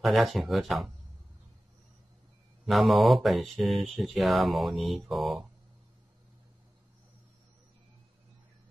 大家请合掌。南无本师释迦牟尼佛。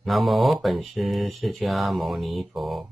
南无本师释迦牟尼佛。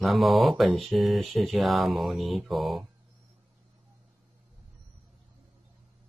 南无本师释迦牟尼佛。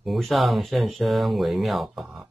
无上甚深微妙法，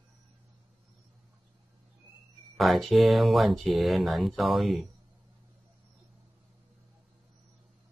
百千万劫难遭遇。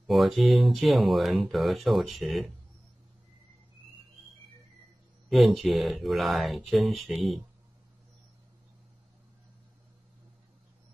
我今见闻得受持，愿解如来真实义。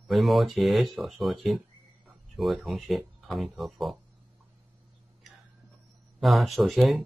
维摩诘所说经，诸位同学，阿弥陀佛。那首先，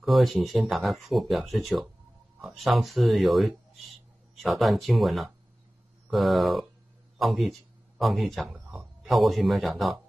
各位请先打开副表十九。好，上次有一小段经文呢，呃，忘记忘记讲了，哈，跳过去没有讲到。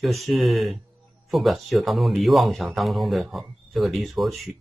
就是副表十九当中离妄想当中的哈，这个离所取。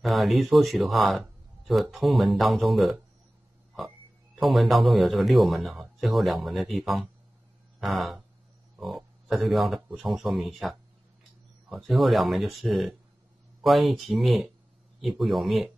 那离所取的话，这个通门当中的，好，通门当中有这个六门的哈，最后两门的地方，那我在这个地方再补充说明一下。好，最后两门就是关于其灭亦不有灭，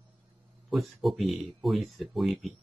不此不彼，不以此不以彼。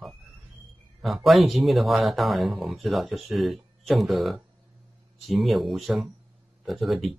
好，那关于其灭的话呢，当然我们知道就是。正得即灭无生的这个理，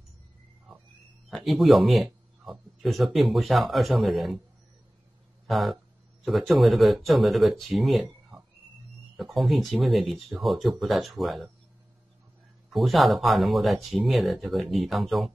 好啊，一不有灭，好，就是说并不像二圣的人，他这个正的这个正的这个即灭，好，空性即灭的理之后就不再出来了。菩萨的话，能够在即灭的这个理当中，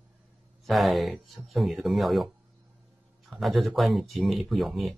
在生起这个妙用，那就是关于即灭一不有灭。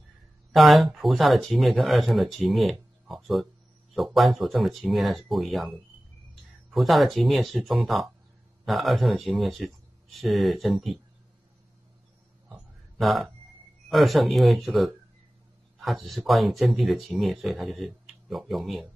当然，菩萨的即灭跟二圣的即灭，好，所所观所证的即灭那是不一样的。菩萨的极灭是中道，那二圣的极灭是是真谛。那二圣因为这个，它只是关于真谛的极灭，所以它就是永永灭了。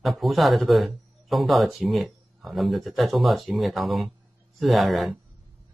那菩萨的这个中道的极灭，好，那么在在中道极灭当中，自然而然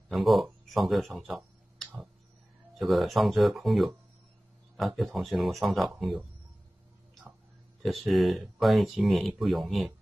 能够双遮双照，好，这个双遮空有，啊，又同时能够双照空有，好，这是关于极灭亦不永灭。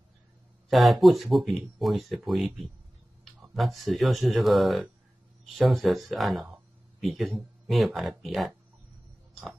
在不此不彼，不以此不以彼。那此就是这个生死的此岸了哈，彼就是涅盘的彼岸。啊，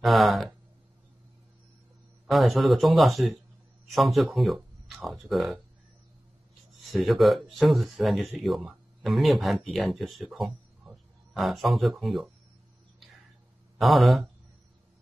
那刚才说这个中道是双遮空有，好，这个此这个生死此岸就是有嘛，那么涅盘彼岸就是空，啊，双遮空有。然后呢，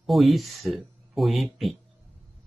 不以此不以彼，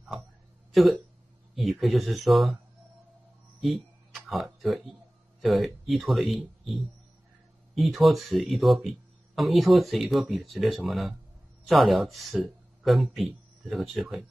好，这个以可以就是说。好，这个依，这个依托的依依，依托此依托彼，那么依托此依托彼指的什么呢？照料此跟彼的这个智慧，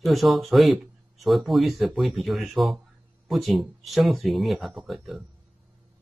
就是说，所以所谓不以此不以彼，就是说，不仅生死与涅槃不可得，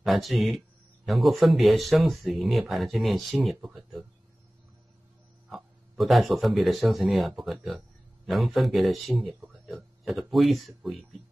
乃至于能够分别生死与涅槃的这面心也不可得。好，不但所分别的生死涅槃不可得，能分别的心也不可得，叫做不以此不以彼。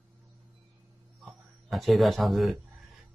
那这一段上次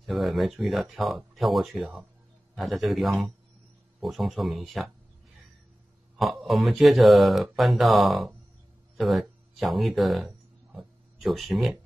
这个没注意到跳跳过去的哈，那在这个地方补充说明一下。好，我们接着翻到这个讲义的九十面，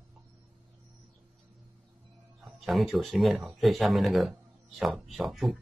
讲义九十面啊，最下面那个小小注，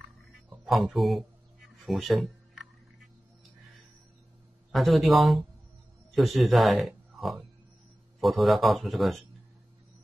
矿出浮生。那这个地方就是在好佛陀要告诉这个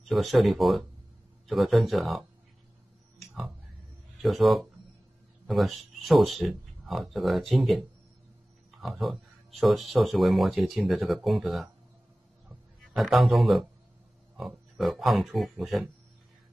这个舍利佛。这个尊者啊，好，就说那个受持好这个经典，好说受受持为摩诘经的这个功德啊，那当中的好这个旷出福生，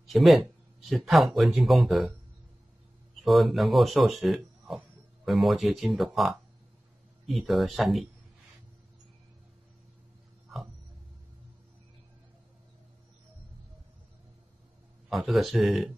前面是探文经功德，说能够受持好为摩诘经的话，易得善利。啊，这个是，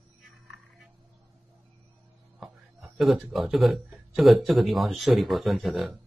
好，这个这个这个这个这个地方是舍利弗尊者的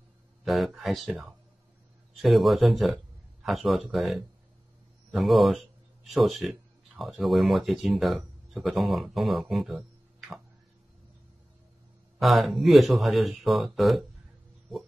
的开始啊。舍利弗尊者他说这个能够受持好这个维摩诘经的这个种种种种功德，好，那略说他就是说得我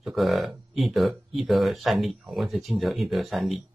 这个易得易得善利，闻此经者易得善利，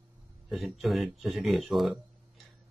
这是这个是这是略说。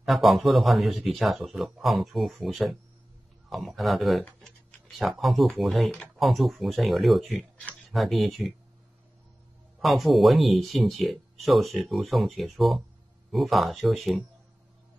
那广说的话呢，就是底下所说的旷出浮生。好，我们看到这个下旷出浮生，旷出浮生有六句。先看第一句：况复闻以信解，受使读诵解说，如法修行。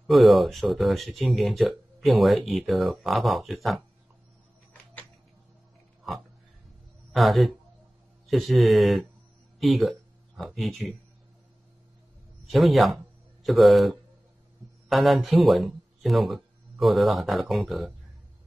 若有所得是经典者，变为以得法宝之藏。好，那这这是第一个，好，第一句。前面讲这个。单单听闻就能够得到很大的功德，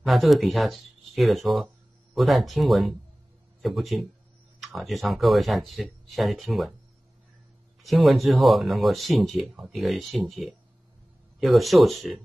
那这个底下接着说，不但听闻这部经，好，就像各位现在是现在是听闻，听闻之后能够信解，好，第一个是信解，第二个受持，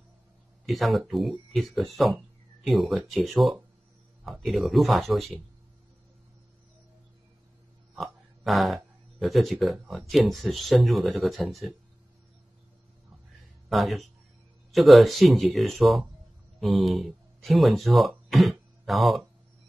第三个读，第四个诵，第五个解说，好，第六个如法修行，好，那有这几个啊渐次深入的这个层次。那就是这个信解，就是说，你听闻之后，然后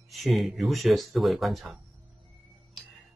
去如实的思维观察，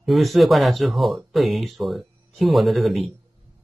如实思维观察之后，对于所听闻的这个理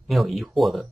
没有疑惑的，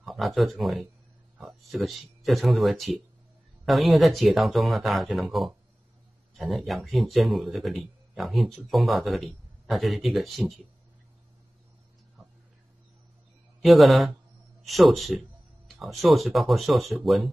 好，那这称为好这个信，这称之为解。那么因为在解当中呢，当然就能够产生养性真如的这个理，养性中道这个理，那这是第一个信解。第二个呢？受持，好，受持包括受持文、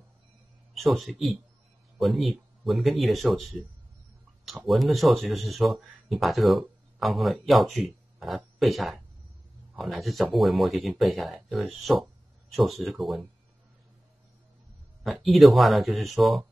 受持义、文义、文跟义的受持。好，文的受持就是说，你把这个当中的要句把它背下来，好，乃至整部《维摩诘经》背下来，这个受受持这个文。那义的话呢，就是说，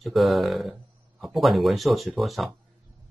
这个啊，不管你文受持多少，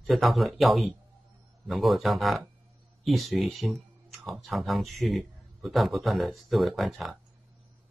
这当中的要义，能够将它意识于心，好，常常去。不断不断的思维观察，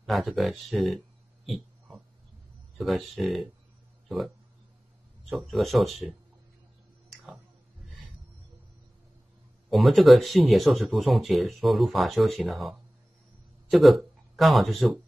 那这个是意，好，这个是这个受这个受持，好，我们这个信解受持读诵解说如法修行的哈，这个刚好就是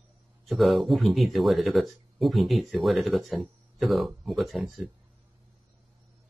这个五品弟子位的这个五品弟子位的这个层这个五个层次，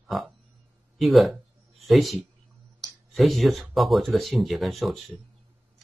好，第一个随喜，随喜就包括这个信解跟受持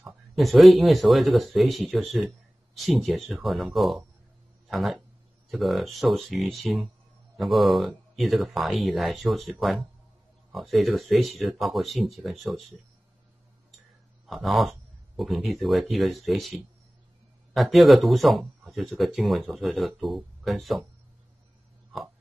好。那所以，因为所谓这个随喜，就是信解之后能够常常这个受持于心，能够依这个法义来修持观，好，所以这个随喜就是包括信解跟受持。好，然后五品弟子为第一个是随喜，那第二个读诵，就这个经文所说的这个读跟诵，好，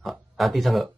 好，然后第三个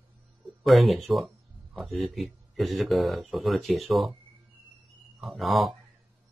为人演说，好，就是第就是这个所说的解说，好，然后。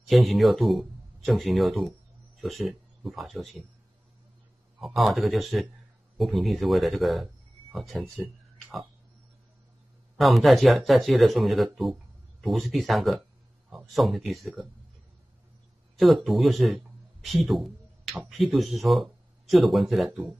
兼行六度，正行六度，就是如法修行。好，刚好这个就是五品弟子位的这个好层次。好，那我们再接再接着说明这个读读是第三个，好诵是第四个。这个读又是批读，好批读是说旧的文字来读。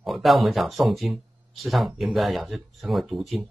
好，当我们讲诵经，事实上严格来讲是称为读经。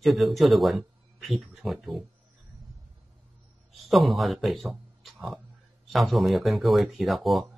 旧的旧的文批读称为读。诵的话是背诵，上次我们有跟各位提到过，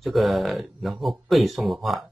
这个能够背诵的话，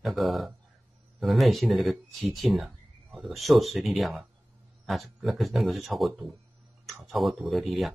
那个那个内心的这个激进呢，啊，这个受持力量啊，那是那个那个是超过读，啊，超过读的力量，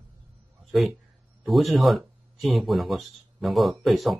所以读之后进一步能够能够背诵，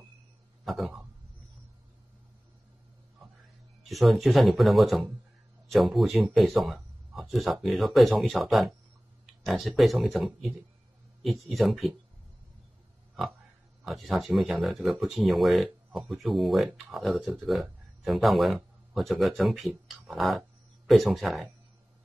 那更好，就说就算你不能够整整部经背诵了，啊，至少比如说背诵一小段。但是背诵一整一一一整品，啊，就像前面讲的这个不尽有为，啊不住无为，啊，那个这这个整段文或整个整品，把它背诵下来，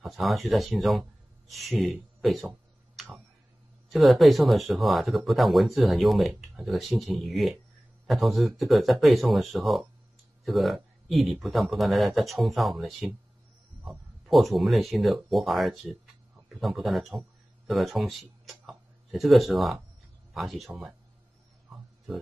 啊，常常去在心中去背诵，好，这个背诵的时候啊，这个不但文字很优美，啊，这个心情愉悦，但同时这个在背诵的时候，这个义理不断不断的在在冲刷我们的心，啊，破除我们内心的我法二执。不断不断的冲，这个冲洗，好，所以这个时候啊，法喜充满，这个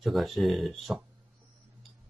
这个是诵，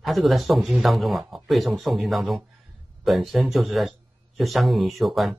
他这个在诵经当中啊，背诵诵经当中，本身就是在就相应于修观，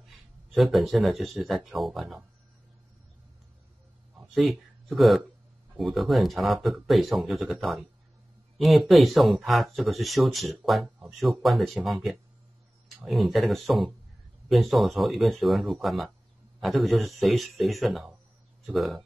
所以本身呢就是在调伏烦恼，所以这个古德会很强调这个背诵就这个道理，因为背诵它这个是修止观，修观的前方便，因为你在那个诵，一边诵的时候一边随文入观嘛。啊，这个就是随随顺的，这个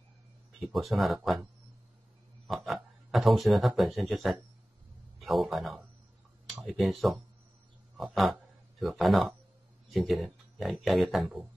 毗婆舍那的观，啊那同时呢，他本身就在调伏烦恼，啊一边送，好那这个烦恼渐渐的压压越淡薄，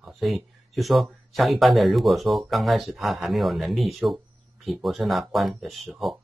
啊所以就说像一般的，如果说刚开始他还没有能力修毗婆舍那观的时候，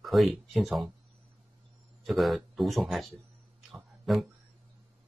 可以先从这个读诵开始，啊能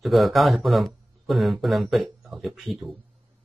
这个刚开始不能不能不能背，然后就批读。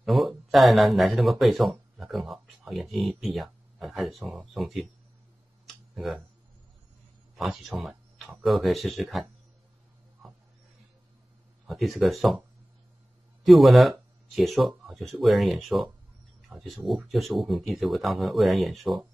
能够再呢，男生能够背诵，那更好。好，眼睛一闭啊，开始诵诵经，那个法喜充满。好，各位可以试试看。好，好，第四个诵，第五个呢，解说啊，就是为人演说啊，就是五就是五品弟子为当中的为人演说。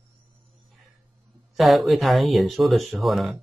在为他人演说的时候呢，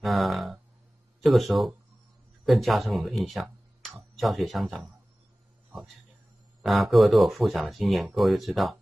那这个时候更加深我们的印象啊，教学相长。好。那各位都有复讲的经验，各位就知道，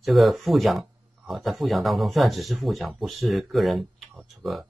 这个复讲，啊，在复讲当中，虽然只是复讲，不是个人啊这个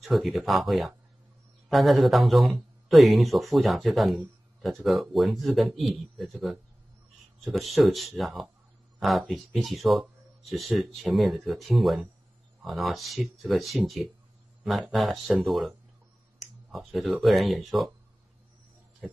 彻底的发挥啊，但在这个当中，对于你所复讲这段的这个文字跟意义的这个这个摄持啊，哈，啊，比比起说只是前面的这个听闻，啊，然后信这个信解，那那深多了，好，所以这个为人演说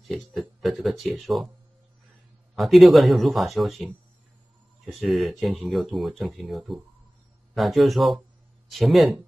解的的这个解说。啊，第六个呢，就是如法修行，就是兼行六度、正行六度。那就是说，前面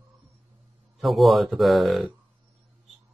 透过这个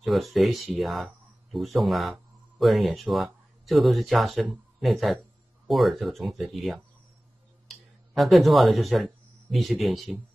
这个随喜啊、读诵啊、为人演说啊，这个都是加深内在波尔这个种子的力量。那更重要的就是要立誓练心，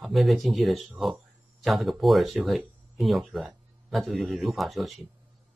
啊，面对境界的时候，将这个波尔智慧运用出来。那这个就是如法修行，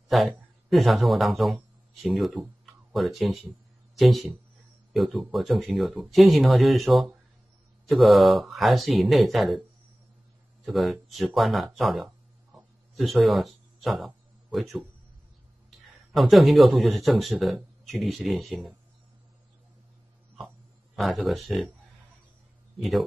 在日常生活当中行六度。或者兼行，兼行六度或正行六度。兼行的话，就是说，这个还是以内在的这个直观啊照料，自受用照料为主。那么正行六度就是正式的去历史练心的。好，那这个是你的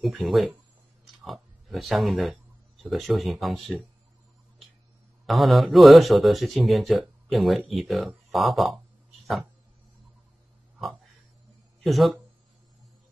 五品位，好，这个相应的这个修行方式。然后呢，若有所得是进边者，变为以的法宝。就是说，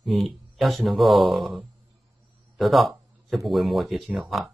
你要是能够得到这部《维摩诘经》的话，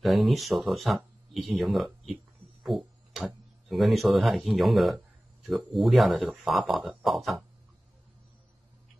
等于你手头上已经拥有一部啊，整个你手头上已经拥有了这个无量的这个法宝的宝藏。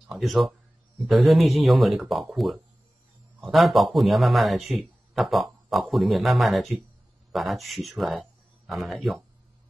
好，就是说，等于说你已经拥有了一个宝库了。好，当然宝库你要慢慢的去到宝宝库里面，慢慢的去把它取出来，慢慢来用。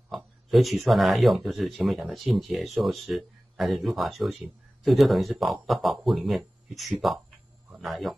好，所以取出来拿来用，就是前面讲的信解受持，还是如法修行。这个就等于是宝到宝库里面去取宝啊拿来用，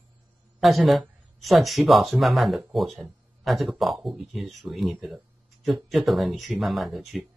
但是呢，算取宝是慢慢的过程，但这个宝库已经是属于你的了，就就等着你去慢慢的去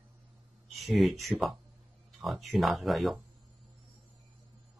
去取宝，啊，去拿出来用。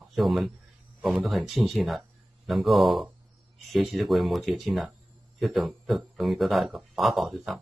所以我们我们都很庆幸呢，能够学习这个《维摩诘经》呢，就等等等于得到一个法宝之上，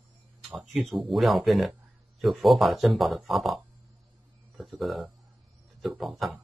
啊，具足无量无边的就佛法的珍宝的法宝的这个这个宝藏。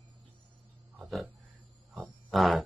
的，好，那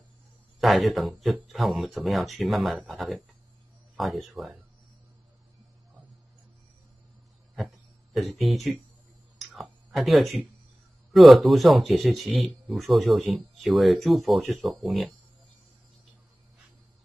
再就等就看我们怎么样去慢慢的把它给发掘出来了。看，这是第一句，好看第二句，若读诵解释其意，如说修行，即为诸佛之所护念。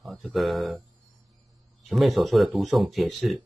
好，这个前面所说的读诵解释，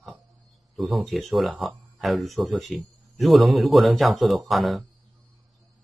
好，读诵解说了哈，还有如说修行，如果能如果能这样做的话呢，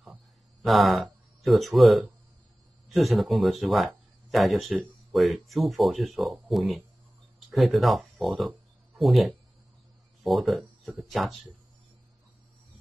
好，那。这个除了自身的功德之外，再就是为诸佛之所护念，可以得到佛的护念，佛的这个加持。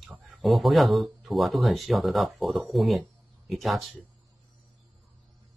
啊，我们佛教徒徒啊都很希望得到佛的护念与加持。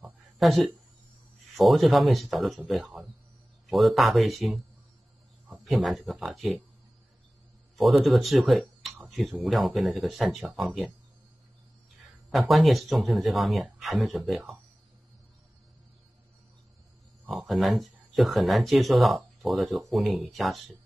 啊，但是佛这方面是早就准备好了，佛的大悲心啊遍满整个法界，佛的这个智慧啊具足无量无边的这个善巧方便。但关键是众生的这方面还没准备好，好很难就很难接收到佛的这个护念与加持。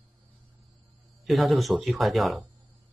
就像这个手机坏掉了，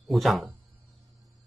故障了，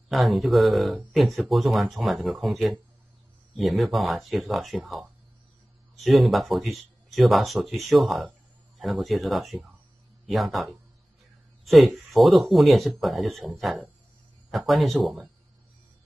那你这个电磁波纵然充满整个空间，也没有办法接收到讯号。只有你把手机只有把手机修好了，才能够接收到讯号，一样道理。所以佛的护念是本来就存在的，那关键是我们。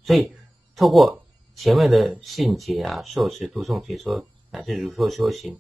所以透过前面的信解啊、受持、读诵、解说，乃至如说修行，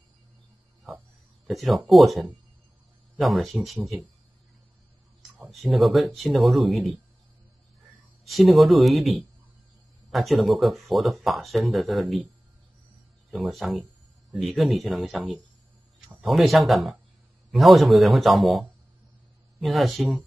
啊，的这种过程，让我们的心清净，好，心能够跟心能够入于理，心能够入于理，那就能够跟佛的法身的这个理能够相应，理跟理就能够相应，同类相感嘛。你看为什么有的人会着魔？因为他的心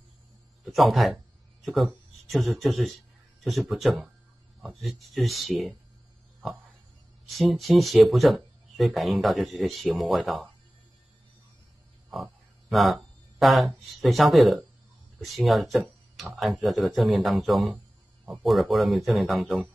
的状态就跟就是就是就是不正啊，啊，就是就是邪，啊，心心邪不正，所以感应到就是一些邪魔外道啊。那当然，所以相对的，这个心要是正啊，安住在这个正念当中啊，般若波罗蜜正念当中，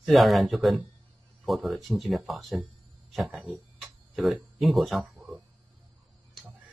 自然而然就跟佛陀的清净的法身相感应，这个因果相符合。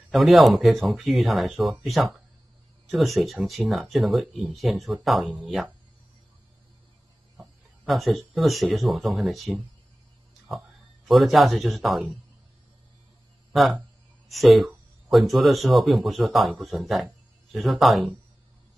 那么另外，我们可以从譬喻上来说，就像这个水澄清呢，就能够引现出倒影一样。那水这个水就是我们众生的心，好，佛的价值就是倒影。那水浑浊的时候，并不是说倒影不存在，只是说倒影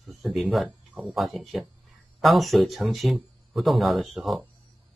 只是凌乱，无法显现。当水澄清不动摇的时候，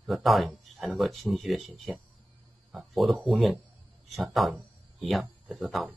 这个倒影才能够清晰的显现。啊，佛的护念像倒影一样的这个道理。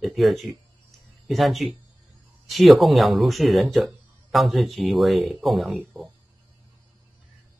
这第二句，第三句，其有供养如是人者，当知即为供养于佛。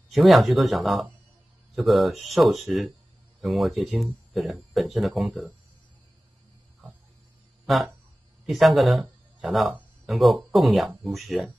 前面两句都讲到这个受持人我结经的人本身的功德。好，那第三个呢，讲到能够供养如是人。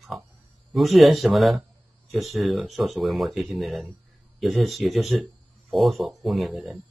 好，如是人什么呢？就是受持为摩诘经的人，也就是也就是佛所护念的人。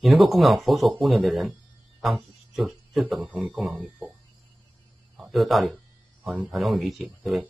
你能够供养佛所护念的人，当时就就等同于供养于佛，啊，这个道理很很容易理解，对不对？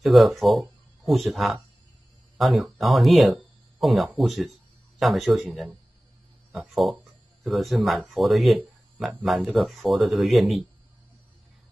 这个佛护持他，然后你然后你也供养护持这样的修行人，啊，佛这个是满佛的愿，满满这个佛的这个愿力，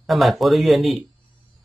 那满佛的愿力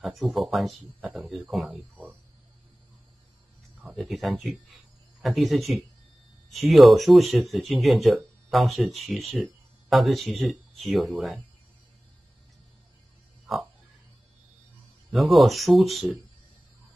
啊，诸佛欢喜，那等于就是供养一佛了。好，这第三句，看第四句。其有书识此经卷者，当是其事，当知其事即有如来。好，能够书持，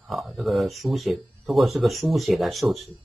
啊，这个书写，通过这个书写来受持。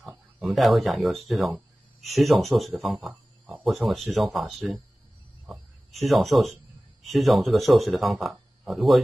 好，我们待会讲有这种十种受持的方法，啊，或称为十种法师，啊，十种受持，十种这个受持的方法，啊，如果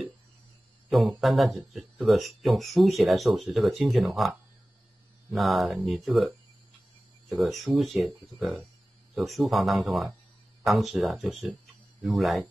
用单单只这这个用书写来受持这个经卷的话。那你这个这个书写的这个这个书房当中啊，当时啊就是如来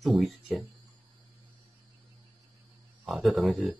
住于此间，啊，这等于是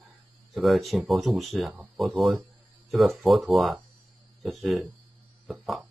这个请佛注释啊，佛陀这个佛陀啊，就是法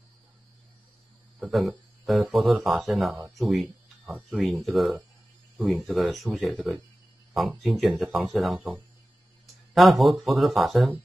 等等等佛陀的法身啊，注意啊注意你这个注意你这个书写这个房经卷的房舍当中，当然佛佛陀的法身。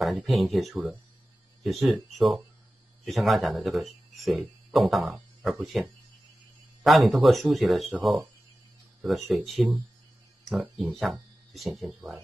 本来就片一切处了，只是说，就像刚才讲的，这个水动荡啊而不现。当你通过书写的时候，这个水清，那影像显现出来了。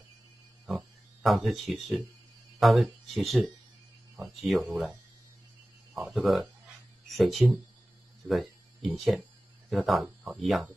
啊，当知其事，当知其事，啊，即有如来。好，这个水清，这个影现，这个道理好一样的。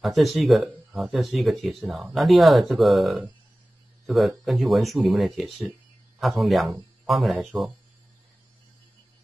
啊，这是一个啊，这是一个解释呢。那另外的这个。这个根据文书里面的解释，它从两方面来说。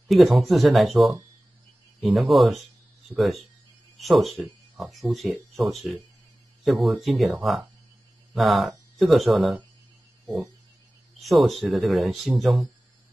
第一个从自身来说，你能够这个受持啊书写受持这部经典的话，那这个时候呢，我受持的这个人心中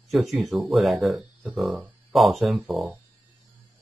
就具足未来的这个报身佛、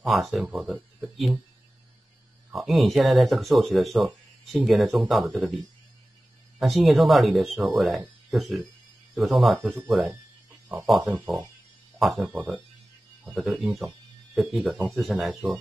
化身佛的这个因。好，因为你现在在这个受持的时候，心源的中道的这个理。那心念中道理的时候，未来就是这个中道，就是未来啊，报身佛、化身佛的的这个因种。这第一个从自身来说。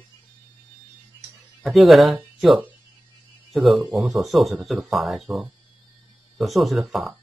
那第二个呢，就这个我们所受持的这个法来说，所受持的法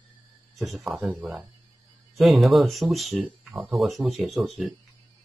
就是法身如来。所以你能够书持啊，透过书写受持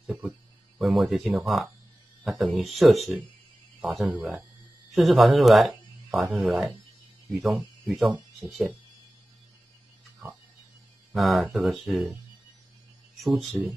这部维摩诘经的话，那等于摄持法身如来，摄持法身如来，法身如来雨中。雨中显现，好，那这个是书持，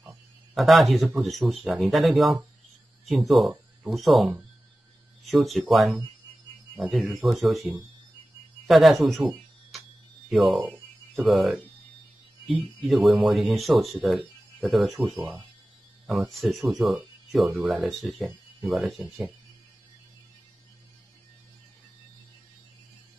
好，那当然其实不止书持啊，你在那个地方静坐读诵修止观，啊，这就是说修行在在处处有这个一一这个维摩诘经受持的的这个处所啊，那么此处就就有如来的视线，如来的显现。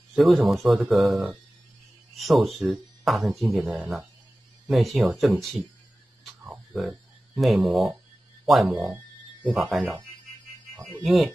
所以为什么说这个受持大乘经典的人呢，内心有正气，好，这个内魔外魔无法干扰，啊，因为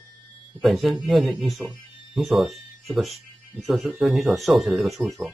本身因为你所你所这个你所说就你所受持的这个处所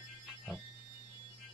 啊，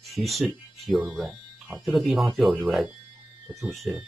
其事即有如来，好，这个地方就有如来的注释，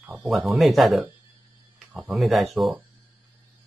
好，不管从内在的，好，从内在说，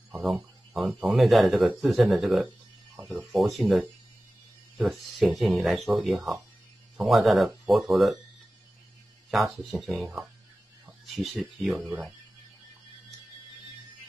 好，从从从内在的这个自身的这个好这个佛性的这个显现你来说也好，从外在的佛陀的加持显现也好，其事即有如来。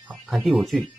好看第五句，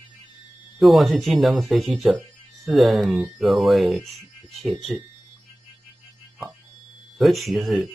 若闻是今能随喜者，斯人则为取切智。好，所以取就是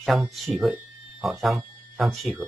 相契会，好相相契合。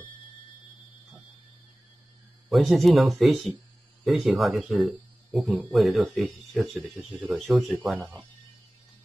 闻是今能随喜。随喜的话，就是五品位的这个随喜，就指的就是这个修止观了哈。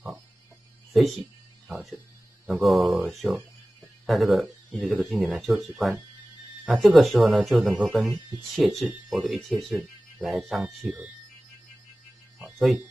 好，随喜啊，就能够修，在这个依着这个经典来修止观。那这个时候呢，就能够跟一切智或者一切智来相契合。好，所以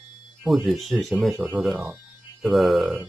不只是前面所说的啊，这个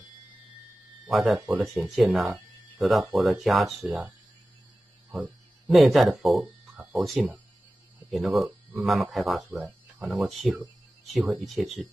外在佛的显现呐，得到佛的加持啊，和内在的佛啊佛性啊，也能够。慢慢开发出来，啊，能够契合，契合一切智。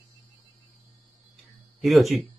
第六句，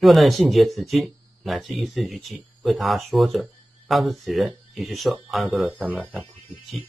若能信解此经，乃至一四句偈，为他说者，当知此人即是受阿耨多罗三藐三菩提记。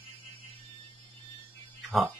好，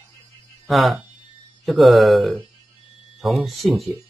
那这个从信解，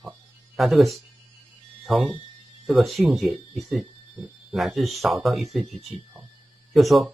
好，那这个从这个信解一次乃至少到一四句偈，好，就说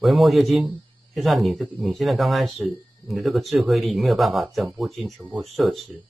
维摩诘经。就算你这个你现在刚开始，你的这个智慧力没有办法整部经全部摄持，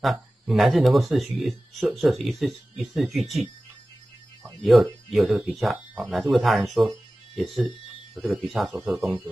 那你乃至能够摄取一摄摄取一次一次句记，啊，也有也有这个底下啊，乃至为他人说，也是有这个底下所说的功德。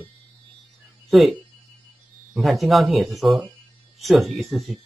所以你看《金刚经》也是说，摄取一次去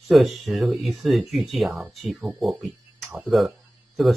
摄取这个一次句记啊，祈福过彼，啊，这个这个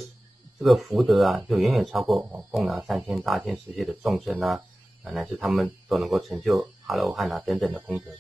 这个福德啊，就远远超过哦供养三千大千世界的众生啊。乃至他们都能够成就阿罗汉啊等等的功德，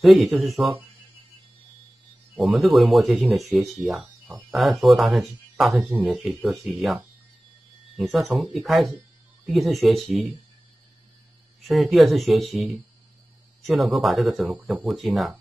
所以也就是说，我们这个维摩诘经的学习啊，啊，当然所有大圣大圣经里的学习都是一样。你说从一开始第一次学习，甚至第二次学习，就能够把这个整个整部经啊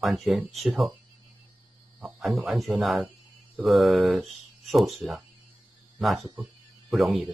完全吃透，啊，完完全啊这个受持啊，那是不不容易的。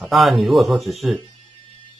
啊，当然，你如果说只是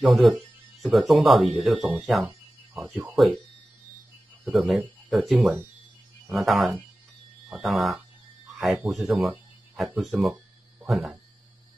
用这个这个中道理的这个总相，啊，去会这个没的经文，那当然，啊，当然还不是这么还不是这么困难，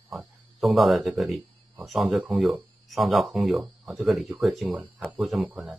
啊，中道的这个理，啊，双遮空有，双照空有，啊，这个理去会经文还不是这么困难。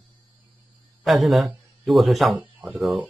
但是呢，如果说像啊这个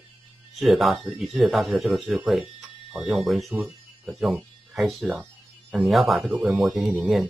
智者大师以智者大师的这个智慧，好这种文书的这种开示啊。那你要把这个维摩经里面，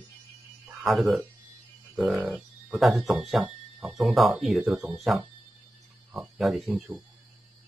它这个这个不但是总相，啊中道义的这个总相，好了解清楚。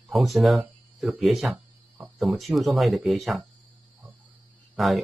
同时呢，这个别相，啊怎么切入中道义的别相，好那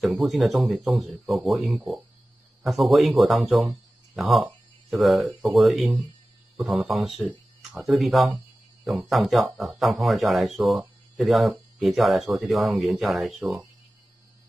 整部经的终点宗旨，佛国因果。那佛国因果当中，然后这个佛国的因不同的方式，啊这个地方用藏教啊藏通二教来说，这地方用别教来说，这地方用原教来说。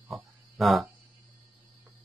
好那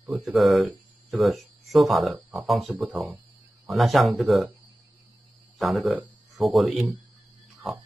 不，这个这个说法的啊方式不同，啊，那像这个讲这个佛国的因，好，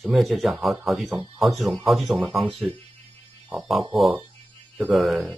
前面就讲好好几种、好几种、好几种的方式，好，包括这个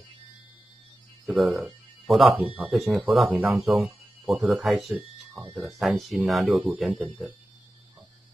这个佛道品啊，最前面佛道品当中，佛陀的开示，好，这个三心啊、六度等等的，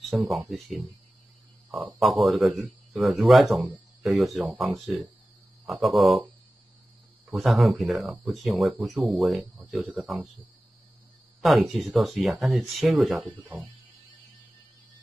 深广之心，啊，包括这个如这个如来种，这又是一种方式，啊，包括。菩萨横品的不轻为不住无为，只有这个方式，道理其实都是一样，但是切入角度不同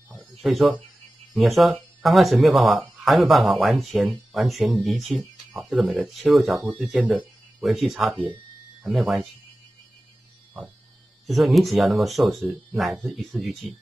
啊。所以说，你要说刚开始没有办法，还没有办法完全完全厘清，好，这个每个切入角度之间的维系差别，没有关系，啊，就说你只要能够受持乃至一四句偈，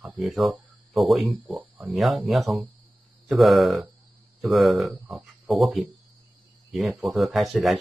啊，比如说佛国因果啊，你要你要从这个这个啊佛国品里面佛陀的开示来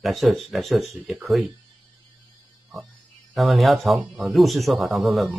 来摄持来摄持也可以，好，那么你要从呃入世说法当中的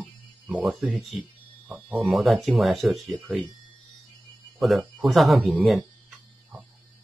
某个四句偈，啊或某段经文来摄持也可以，或者菩萨圣品里面啊。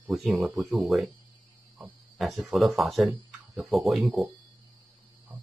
不敬为不助为，啊，乃是佛的法身，就佛国因果，啊，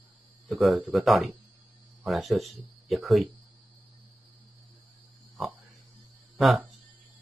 这个这个道理，后来摄持也可以，好，那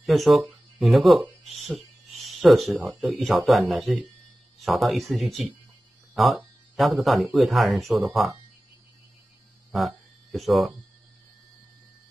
就是说你能够摄摄持哈，这一小段乃是少到一次去记，然后将这个道理为他人说的话，啊，就说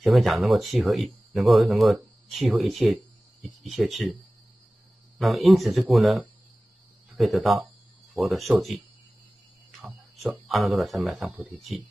前面讲能够契合一，能够能够契合一切一一切智。那么因此之故呢，就可以得到佛的受记，好说阿耨多罗三藐三菩提记。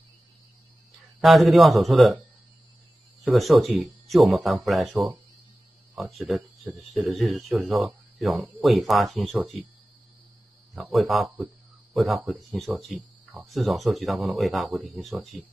当然，这个地方所说的这个受记，就我们凡夫来说，啊，指的指的指的就是就是说这种未发心受记，啊，未发菩未发菩提心受记，啊，四种受记当中的未发菩提心受记，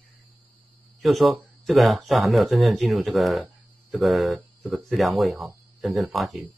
就是说这个呢，虽然还没有真正进入这个这个这个自量位哈，真正发起。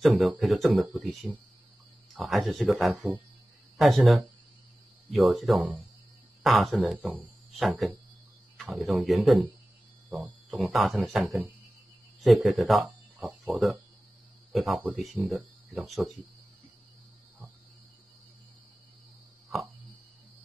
正的可以说正的菩提心，啊，还是是个凡夫，但是呢，有这种大圣的这种善根，啊，有这种圆顿，哦，这种大圣的善根，所以可以得到啊佛的会发菩提心的这种受记。好，好，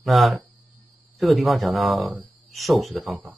那这个地方讲到受持的方法，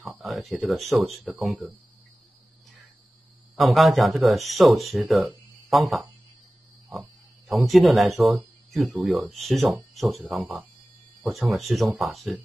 好，而且这个受持的功德。那我们刚才讲这个受持的方法，啊，从经论来说，剧组有十种受持的方法，我称为十种法师。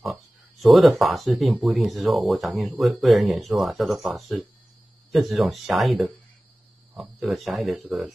啊，所谓的法师，并不一定是说我讲经为为人演说啊，叫做法师，这是种狭义的，啊，这个狭义的这个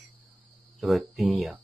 这个定义啊。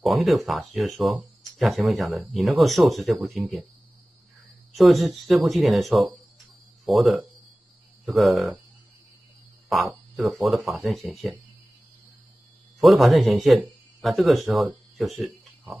广义的法师就是说，像前面讲的，你能够受持这部经典，受持这部经典的时候，佛的这个。法这个佛的法身显现，佛的法身显现，那这个时候就是啊，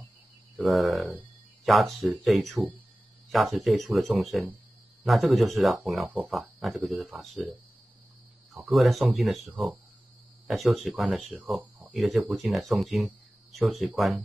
这个加持这一处，加持这一处的众生，那这个就是要弘扬佛法，那这个就是法师。好，各位在诵经的时候，在修持观的时候，因为这部经来诵经、修持观，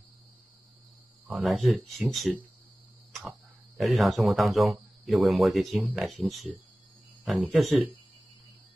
好，乃是行持，好，在日常生活当中，以为摩诘经来行持，那你就是。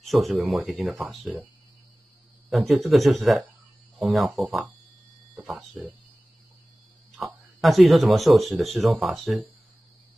受持为摩羯经的法师了，那就这个就是在弘扬佛法的法师。那至于说怎么受持的十种法师，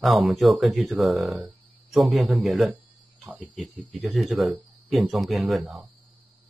那我们就根据这个中边分别论，啊，也也也就是这个辩中辩论啊，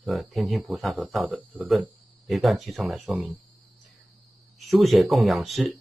这个天津菩萨所造的这个论一段其中来说明：书写供养诗，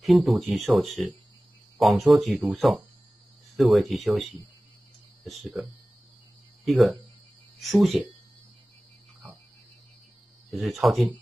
听读及受持，广说及读诵，思维及修习，这四个。第一个书写，好，就是抄经，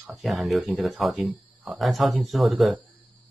好，现在很流行这个抄经，好，但是抄经之后，这个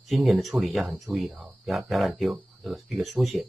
经典的处理要很注意的哈，不要不要乱丢，这个是一个书写。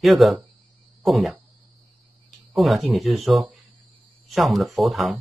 第二个供养，供养经典就是说，像我们的佛堂，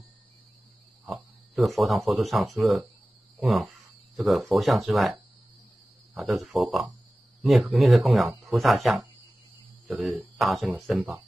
好，这个佛堂佛桌上除了供养这个佛像之外，啊，这是佛宝，你也你也可以供养菩萨像。这个是大圣的身宝，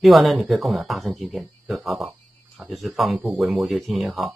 另外呢，你可以供养大圣经典这个法宝啊，就是放一部《维摩诘经》也好，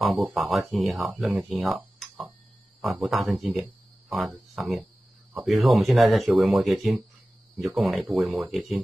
放一部《法华经》也好，任何经也好，好放一部大圣经典放在上面。好，比如说我们现在在学《维摩诘经》，你就供了一部《维摩诘经》，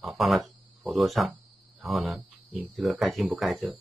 啊，放在佛桌上，然后呢，你这个盖经不盖着，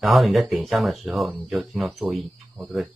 然后你在点香的时候，你就尽量注意我这个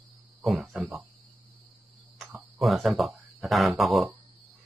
供养三宝。好，供养三宝，那当然包括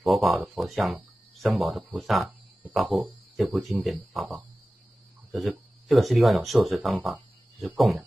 佛宝的佛像。生宝的菩萨，包括这部经典的法宝，这是这个是另外一种受持方法，就是供养，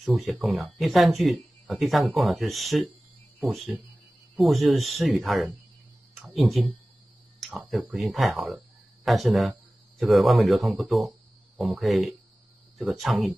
书写供养。第三句啊，第三个供养就是施，布施，布施施与他人，印经，好，这个布经太好了，但是呢，这个外面流通不多，我们可以这个畅印，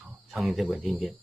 啊，畅印这本经典，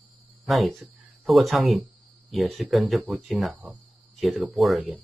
那也是透过畅印，也是跟这部经呢，哈，结这个波尔缘。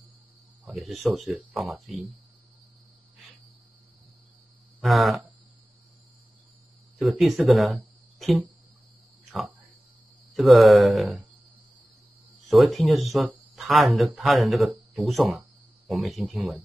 也是受持方法之一。那这个第四个呢，听这个所谓听，就是说他人的他人这个读诵啊，我们已经听闻，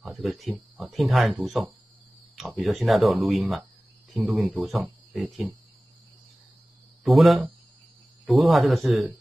啊，这个听啊，听他人读诵，啊，比如说现在都有录音嘛，听录音读诵，这些听。读呢，读的话，这个是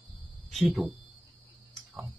批读，好，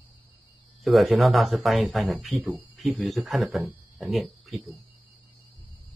这个玄奘大师翻译翻译成批读，批读就是看着本本念批读，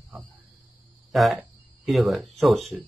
好，在第六个受持。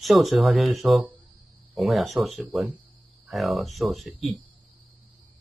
受持的话，就是说，我们讲受持闻，还有受持意，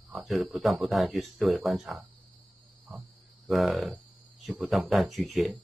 啊，就是不断不断的去思维观察，啊，这个去不断不断咀嚼，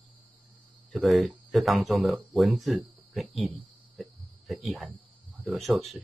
这个这当中的文字跟义理的的意涵，这个受持。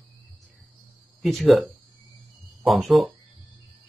第七个广说，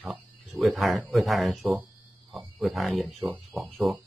好，就是为他人为他人说，好，为他人演说广说。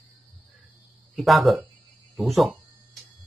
第八个读诵，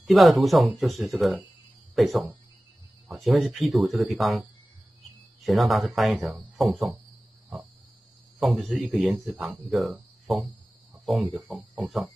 第八个读诵就是这个。背诵，好，前面是批读，这个地方玄奘大师翻译成奉诵，啊，奉就是一个言字旁一个风，风雨的风，奉诵。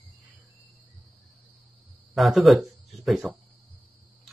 那这个就是背诵，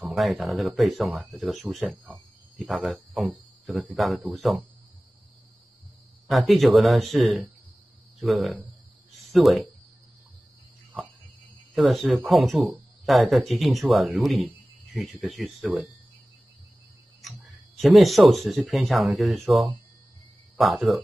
我们刚才讲到这个背诵啊的这个书圣，啊，第八个奉，这个第八个读诵。那第九个呢是这个思维，好，这个是空处，在在极静处啊，如理。去这个去思维，前面受持是偏向于就是说，把这个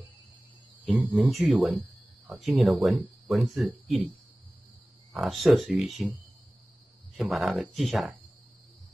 名名句文啊经典的文文字义理，把它摄持于心，先把它给记下来，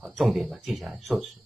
啊重点把它记下来受持。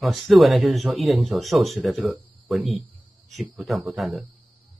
那么思维呢，就是说依着你所受持的这个文艺，去不断不断的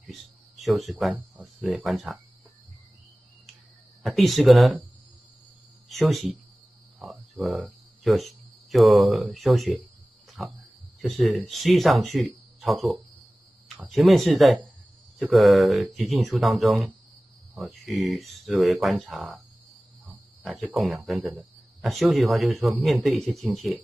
去修持观啊思维观察。那第十个呢，休息啊这个。就就修学，好，就是实际上去操作，啊，前面是在这个极静书当中，啊，去思维观察，啊，乃至供养等等的。那修习的话，就是说面对一些境界，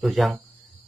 就将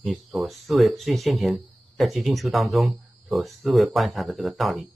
你所思维是先前在极静书当中所思维观察的这个道理，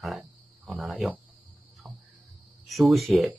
拿来好拿来用，好，书写、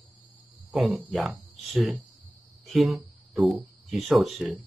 供养、诗、听。读及受持，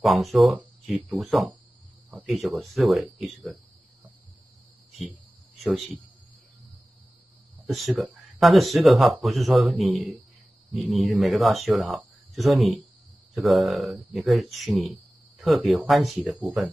广说及读诵，啊，第九个思维，第十个及休息，这十个。但这十个的话，不是说你你你每个都要修的哈，就说你这个你可以取你特别欢喜的部分，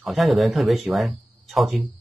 好像有的人特别喜欢抄经，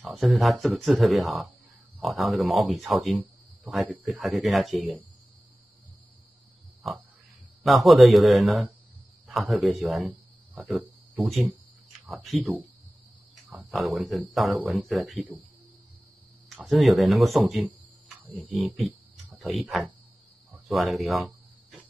好，甚至他这个字特别好，好，他用这个毛笔抄经，都还可以还可以跟人家结缘。那或者有的人呢，他特别喜欢啊这个读经啊批读啊照着文字照着文字来批读啊，甚至有的人能够诵经，眼睛一闭，腿一盘，坐在那个地方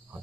啊，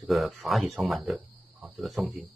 这个法喜充满的啊这个诵经。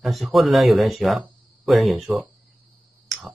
但是或者呢，有人喜欢为人演说，好，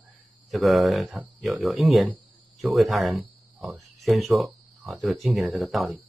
这个他有有因缘就为他人啊宣说啊这个经典的这个道理。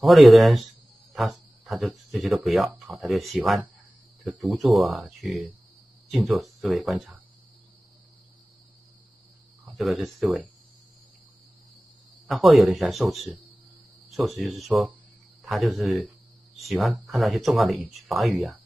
或者有的人，他他就这些都不要，啊，他就喜欢这个独坐啊，去静坐思维观察，好，这个是思维。那或者有人喜欢受持，受持就是说，他就是喜欢看到一些重要的语法语啊，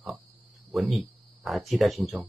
好，文艺，把它记在心中。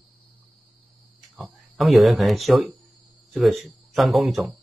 好，那么有人可能修这个专攻一种，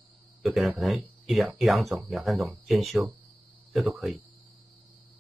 有的人可能一两一两种、两三种兼修。这都可以，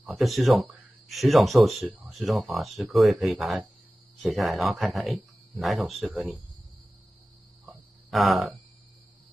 好，这十种十种受持啊，十种法师，各位可以把它写下来，然后看看，哎，哪一种适合你？好，那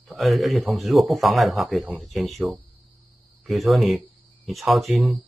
而而且同时，如果不妨碍的话，可以同时兼修。比如说你你抄经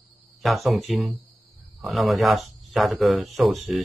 加诵经，好，那么加加这个受持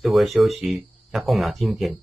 思维修习加供养经典，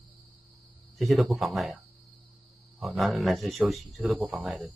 这些都不妨碍啊。好，那乃是休息，这个都不妨碍的。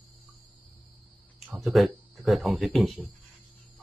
好，这个。这个同时并行，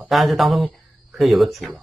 当然这当中可以有个主了，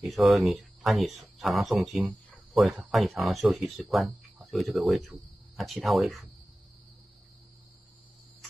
比如说你欢喜常常诵经，或者欢喜常常修习持观，啊，就以这个为主，那其他为辅。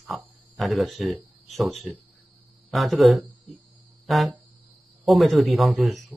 好，那这个是受持，那这个那后面这个地方就是说，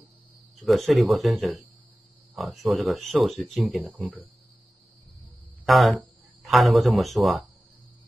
这个舍利弗尊者啊说这个受持经典的功德，当然他能够这么说啊，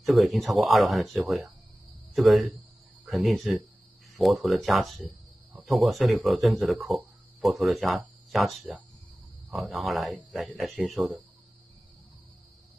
这个已经超过阿罗汉的智慧了，这个。肯定是佛陀的加持，透过舍利弗尊者的口，佛陀的加加持啊，好，然后来来来宣说的，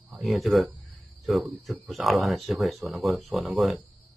啊，因为这个这个这不是阿罗汉的智慧所能够所能够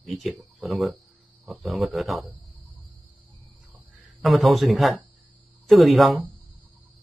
理解的，所能够所能够得到的。那么同时，你看这个地方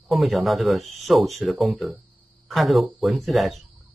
后面讲到这个受持的功德，看这个文字来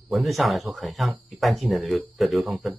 文字上来说，很像一般技能的流的流通分。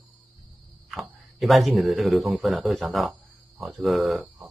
一般经典的这个流通分呢，都会讲到。啊，这个啊，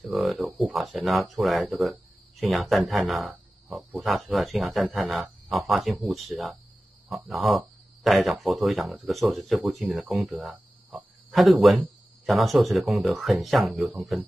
这个这个护法神啊，出来这个宣扬赞叹呐，啊，菩萨出来宣扬赞叹呐，然后发心护持啊，好，然后再来讲佛陀讲的这个受持这部经典的功德啊，好，他这个文讲到受持的功德很像流通分，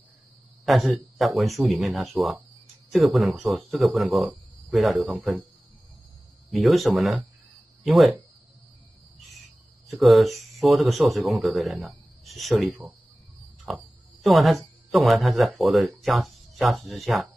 但是在文书里面他说啊，这个不能说，这个不能够归到流通分，理由是什么呢？因为这个说这个受持功德的人呢，是舍利佛。纵然他纵然他是在佛的加加持之下，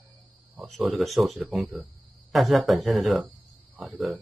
哦，说这个受持的功德，但是他本身的这个啊，这个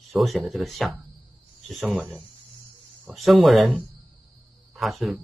所显的这个相是声闻人，声闻人他是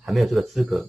还没有这个资格，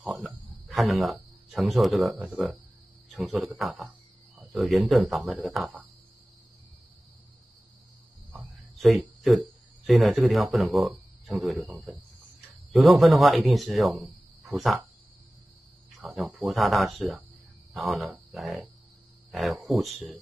好，那他能啊承受这个呃这个承受这个大法啊，这个圆顿法门这个大法。啊，所以这个所以呢，这个地方不能够称之为流通分，流通分的话，一定是这种。菩萨，好，像菩萨大士啊，然后呢，来来护持，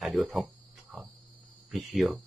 来流通，好，必须有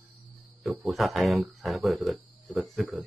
这个菩萨才能才能会有这个这个资格。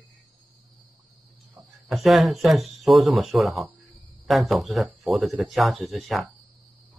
那虽然虽然说这么说了哈，但总是在佛的这个加持之下，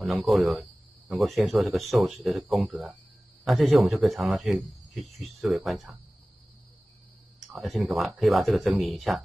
能够有能够宣说这个受持的这个功德啊。那这些我们就可以常常去去去思维观察。好，而且你可把可以把这个整理一下，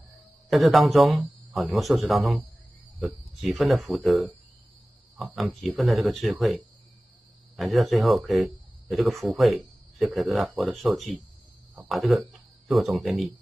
在这当中。好，能够受持当中有几分的福德，好，那么几分的这个智慧，乃至到最后可以有这个福慧，所以可得到佛的受记。好，把这个做个总整理。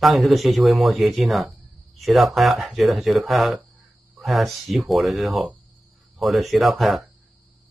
当你这个学习维摩诘经呢，学到快要 觉得觉得快要快要熄火了之后，或者学到快要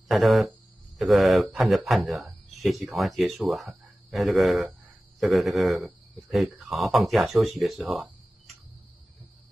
在这个这个盼着盼着学习赶快结束啊，那这个这个这个可以好好放假休息的时候啊。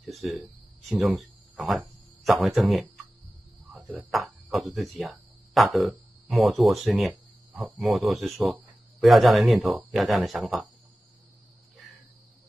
就是心中赶快转为正念，啊，这个大告诉自己啊，大德莫作是念，好，莫作是说，不要这样的念头，不要这样的想法。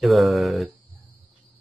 这个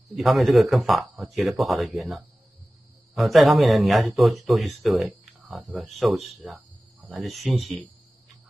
一方面，这个跟法啊结了不好的缘呢，呃，再一方面呢，你还是多多去思维啊，这个受持啊，乃至熏习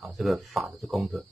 啊，这个法的这功德，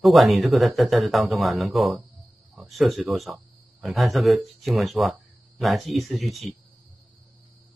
不管你这个在在在这当中啊，能够摄持多少，你看这个经文说啊。乃至一丝俱气，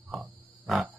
好，那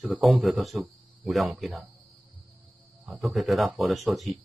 这个功德都是无量无边的，啊，都可以得到佛的受记，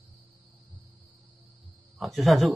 好，就算是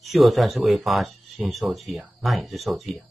就算是未发心受记啊，那也是受记啊，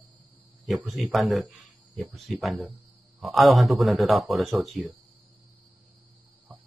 也不是一般的，也不是一般的，好，阿罗汉都不能得到佛的受记的，好，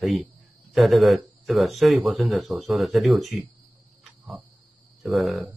所以在这个这个舍利弗尊者所说的这六句，好，这个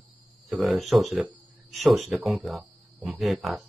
这个受持的受持的功德啊。我们可以把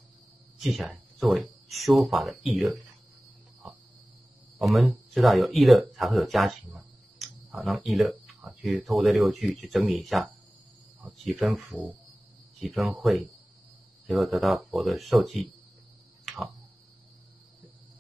记下来，作为修法的意乐。好，我们知道有意乐才会有加行嘛。好，那么意乐啊，去透过这六句去整理一下，好几分福，几分慧，最后得到佛的受记。好，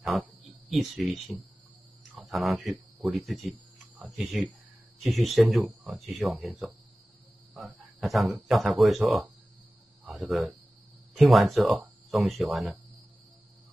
然后意持于心，好，常常去鼓励自己，好，继续继续深入，啊，继续往前走，啊，那这样这样才不会说哦，啊，这个。听完之后，终于学完了，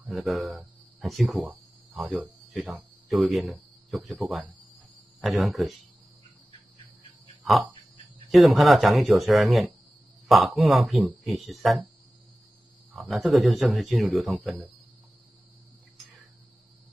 那个很辛苦啊，然后就就这样丢一边了，就就不管了，那就很可惜。好，接着我们看到讲义九十二面法供养品第十三，好，那这个就是正式进入流通分了。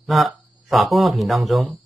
那法供养品当中，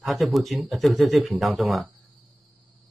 它这部经这个这这品当中啊，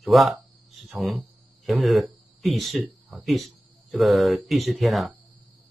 主要是从前面这个地势啊地势。这个第四天呢，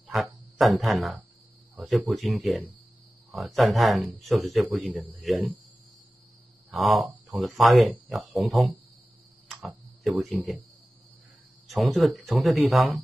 他赞叹呢，啊这部经典，啊赞叹受持这部经典的人，然后同时发愿要宏通，啊这部经典，从这个从这地方，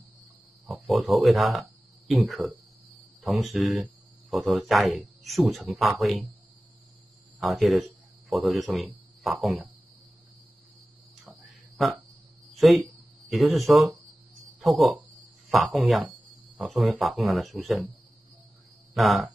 啊佛陀为他认可，同时佛陀加以速成发挥，然后接着佛陀就说明法供养，那所以也就是说，透过法供养，啊，说明法供养的殊胜。那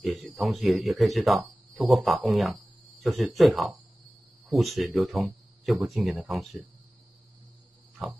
也是同时也也可以知道，透过法供养，就是最好护持流通这部经典的方式。好，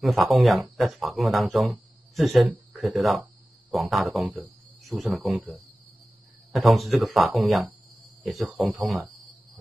因为法供养在法供养当中，自身可以得到广大的功德、殊胜的功德。那同时，这个法供养也是红通了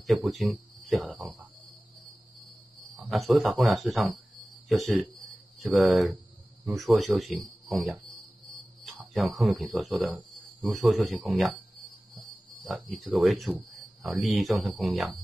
这部经最好的方法。那所谓法供养，事实上就是这个如说修行供养。好，像后面品所说的。如说修行供养，啊，以这个为主，啊，利益众生供养，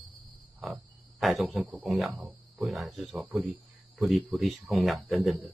啊，待众生苦供养，哦，不然是什么不离不离菩提心供养等等的，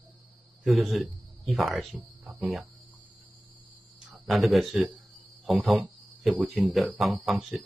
这个就是依法而行法供养。好，那这个是红通这部经的方方式。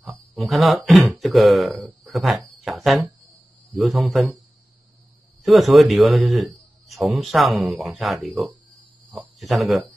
好，我们看到 这个科派甲三流通分，这个所谓流呢，就是从上往下流，好，就像那个。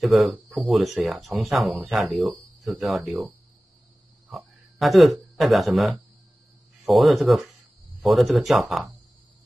这个瀑布的水啊，从上往下流，这个叫流。好，那这个代表什么？佛的这个佛的这个教法，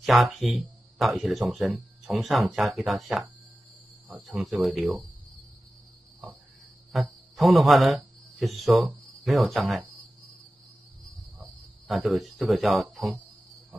加披到一切的众生，从上加披到下，啊，称之为流。好，那通的话呢，就是说没有障碍。那这个这个叫通，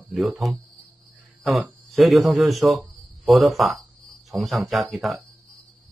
流通。那么所谓流通，就是说佛的法从上加披到。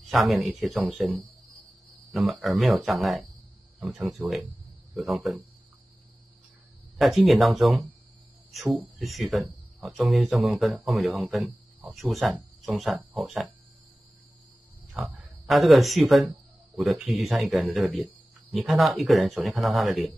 下面的一切众生，那么而没有障碍，那么称之为流通分。在经典当中，初是序分，好，中间是正中分，后面流通分，好，初善、中善、后善。好，那这个序分，古的譬喻就像一个人的这个脸，你看到一个人，首先看到他的脸，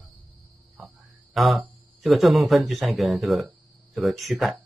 好，然后这个正中分就像一个人这个这个躯干，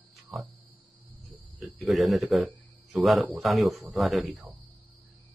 这个人的这个主要的五脏六腑都在这里头。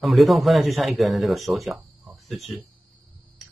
那么流通分呢，就像一个人的这个手脚啊、四肢，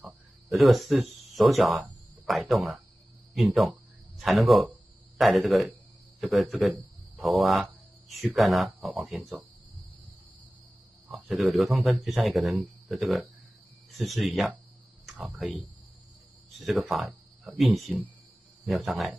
好，有这个四手脚啊摆动啊、运动，才能够带着这个这个这个头啊、躯干啊啊往前走。好，所以这个流通分就像一个人的这个四肢一样，好，可以使这个法运行没有障碍。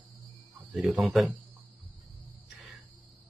好，这是流通分。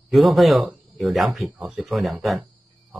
流通分有有两品，好，所以分为两段。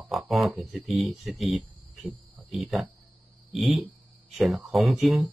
法供养品是第一，是第一品，第一段，以显红金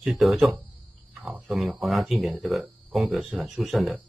之德重，好，说明弘扬经典的这个功德是很殊胜的。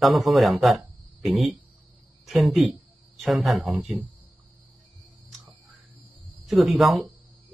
当中分了两段，丙一，天地称叹红金，这个地方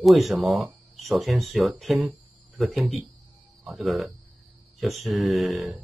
为什么首先是由天这个天地啊，这个就是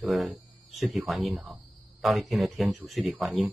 这个尸体还阴哈，大力天的天主尸体还阴。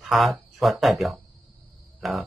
他出来代表，来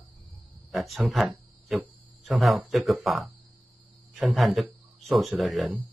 来称叹，就称叹这个法，称叹这受持的人，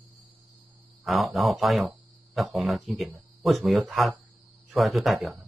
然后然后发扬在弘扬经典的，为什么由他出来做代表呢？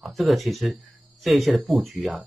啊，这个其实这一切的布局啊，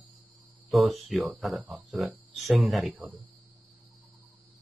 都是有他的啊这个声音在里头的。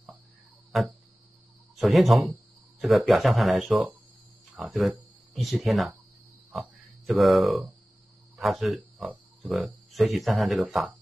啊，那首先从这个表象上来说，啊，这个第四天呢。啊这个他是呃这个随喜赞叹这个法，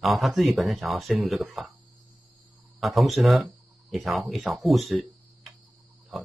然后他自己本身想要深入这个法，啊，同时呢也想要也想护持，好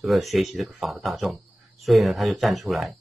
这个学习这个法的大众，所以呢他就站出来，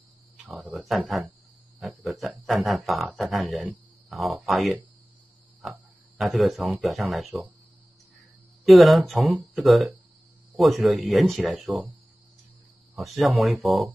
啊这个赞叹，啊这个赞赞叹法赞叹人，然后发愿，啊那这个从表象来说，第二个呢从这个过去的缘起来说，啊释迦牟尼佛。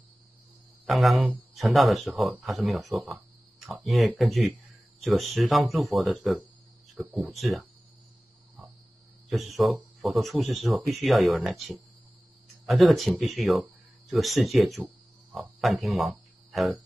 刚刚成道的时候，他是没有说法，好，因为根据这个十方诸佛的这个这个古制啊，好，就是说佛陀出世之后，必须要有人来请，而这个请必须由这个世界主啊，梵天王还有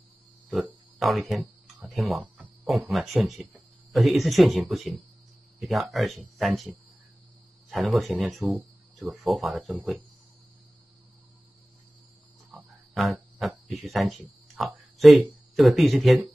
这个倒立天啊天王共同来劝请，而且一次劝请不行，一定要二请三请，才能够显现出这个佛法的珍贵，那。那必须三请好，所以这个第四天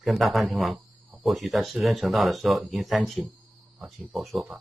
跟大梵天王或许在世尊成道的时候已经三请啊，请佛说法。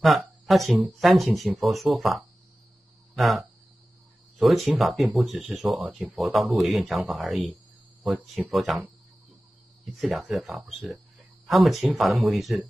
那他请三请请佛说法，那所谓请法，并不只是说哦，请佛到鹿野苑讲法而已，或请佛讲一次两次的法，不是。他们请法的目的是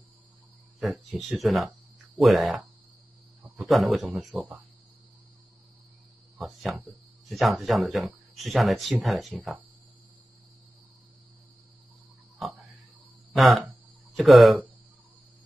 在请世尊啊，未来啊，不断的为众生说法，啊是这样子。是这样，是这样的，这种是这样的心态的心法。好那这个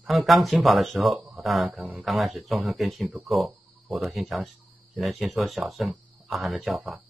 他们刚请法的时候，当然可能刚开始众生根性不够，佛陀先讲，只能先说小圣阿含的教法。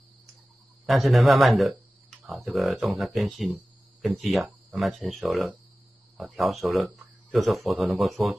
但是呢，慢慢的，啊，这个众生根性根基啊，慢慢成熟了，啊，调熟了，就说佛陀能够说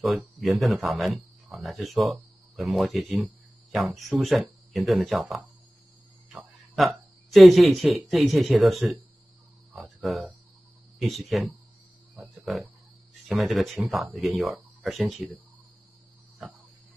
说圆顿的法门，啊，乃至说《回摩诘经》这样殊胜圆顿的教法，那这一切一切，这一切一切都是，啊，这个第十天。啊，这个前面这个秦法的缘由而而升起的啊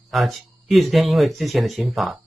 啊，第十天因为之前的秦法，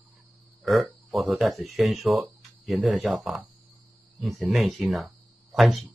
而佛陀在此宣说圆顿的教法，因此内心呢欢喜。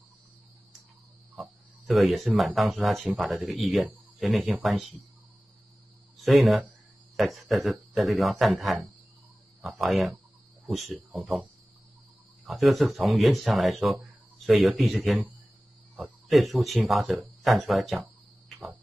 好，这个也是满当初他秦法的这个意愿，所以内心欢喜。所以呢，在在这在这个地方赞叹啊，法眼护世红通。啊，这个是从缘起上来说，所以由第四天。啊最初侵法者站出来讲，啊，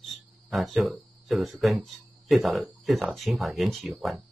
是啊，这这个是跟最早的最早侵法的缘起有关。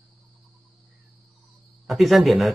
那第三点呢，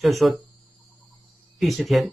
就是说第四天，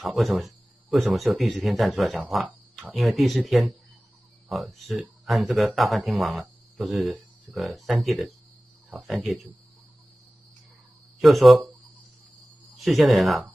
啊，为什么为什么是由第四天站出来讲话啊？因为第四天，啊，是按这个大梵天王啊，都是这个三界的，啊，三界主，就是说世间的人啊，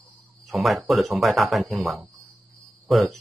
崇拜或者崇拜大梵天王。或者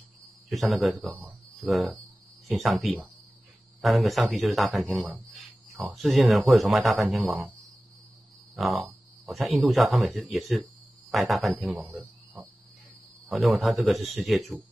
就像那个这个这个信上帝嘛，那那个上帝就是大梵天王，哦，世间的人或者崇拜大梵天王啊，好像印度教他们也是也是拜大梵天王的，啊，好认为他这个是世界主，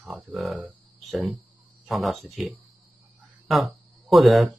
好这个神创造世界，那或者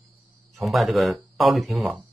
崇拜这个倒立天王，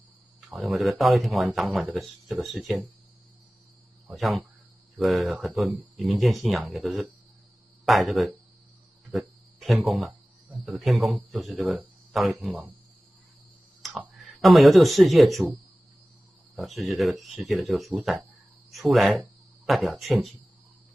好认为这个倒立天王掌管这个这个世间，好像这个很多民间信仰也都是。拜这个这个天宫啊，这个天宫就是这个大力天王。好，那么由这个世界主，呃，世界这个世界的这个主宰出来代表劝解，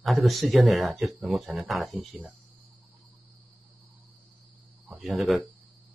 那这个世间的人啊就能够产生大的信心了。好，就像这个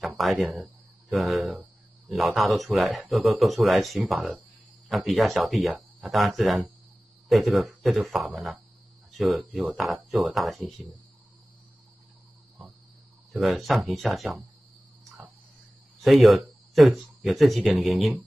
讲白一点的，这个老大都出来，都都都出来行法了，那底下小弟啊，那当然自然对这个对这个法门啊。就就有大就有大的信心了，啊，这个上行下效，好，所以有这有这几点的原因，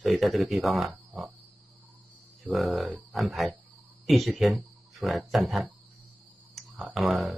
所以在这个地方啊啊，这个安排第十天出来赞叹，好，那么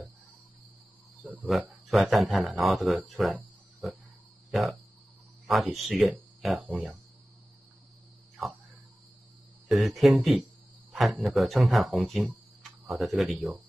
这个出来赞叹了，然后这个出来呃要发起誓愿要弘扬，好，这是天地叹那个称叹红经。好的，这个理由，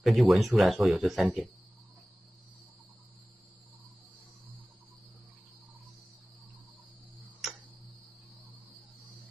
根据文书来说有这三点。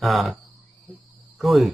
那各位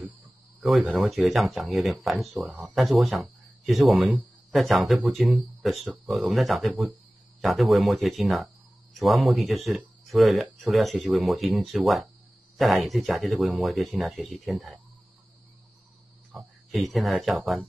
各位可能会觉得这样讲有点繁琐了哈，但是我想，其实我们在讲这部经的时候，我们在讲这部讲这部《维摩诘经》呢，主要目的就是除了除了要学习《维摩诘经》之外，再来也是假借这个《维摩诘经》来学习天台。好学习天台的教官，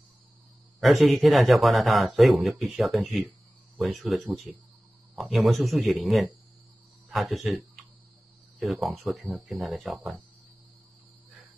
而学习天台的教官呢，当然，所以我们就必须要根据文书的注解，啊，因为文书注解里面，它就是就是广说天天台的教官。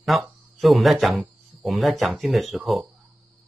那所以我们在讲我们在讲经的时候，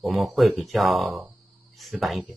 我们会比较死板一点，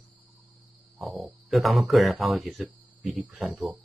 哦，这当中个人发挥其实比例不算多，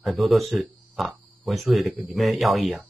很多都是把文书的这个里面的要义啊，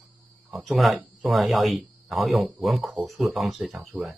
好重要重要的要义，然后用文口述的方式讲出来。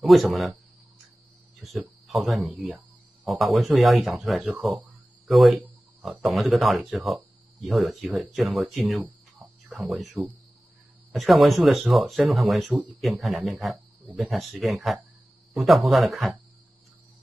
为什么呢？就是抛砖引玉啊！我把文书的要义讲出来之后，各位啊懂了这个道理之后，以后有机会就能够进入好去看文书。那去看文书的时候，深入看文书，一遍看、两遍看、五遍看、十遍看，不断不断的看。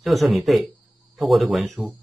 这个时候，你对透过这个文书，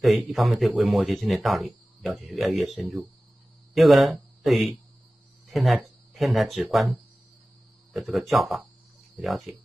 对一方面对维摩诘经的道理了解越来越深入。第二个呢，对于天台天台止观的这个教法了解。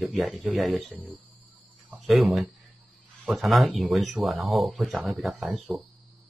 也就越也就越来越深入，所以我们我常常引文书啊，然后会讲的比较繁琐，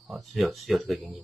啊，是有是有这个原因。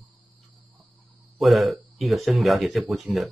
为了一个深入了解这部经的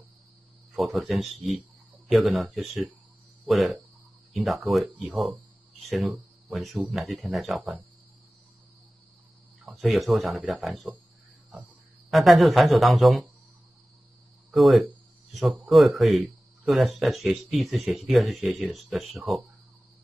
佛陀真实意，第二个呢，就是为了引导各位以后深入文书乃至天台教观，所以有时候讲的比较繁琐，啊，那但这个繁琐当中，各位就说各位可以。各位在在学习第一次学习、第二次学习的的时候，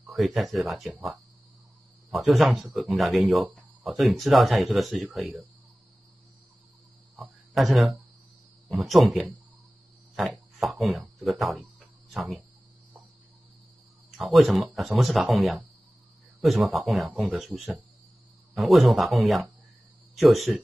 可以。再次的把它简化。好，就像这个我们讲缘由，好，这个你知道一下有这个事就可以了。好，但是呢，我们重点在法供养这个道理上面。好，为什么啊？什么是法供养？为什么法供养功德殊胜？那么为什么法供养就是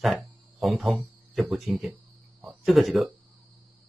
在红通这部经典啊这个几个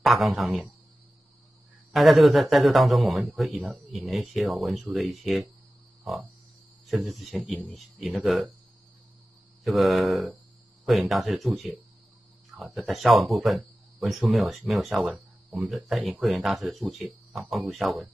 大纲上面？那在这个在在这个当中，我们会引了引了一些哦文书的一些啊，甚至之前引引那个这个会员大师的注解，好，在在消文部分文书没有没有消文，我们的在引会员大师的注解啊帮助消文。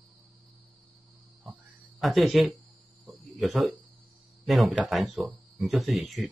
好，那这些有时候内容比较繁琐，你就自己去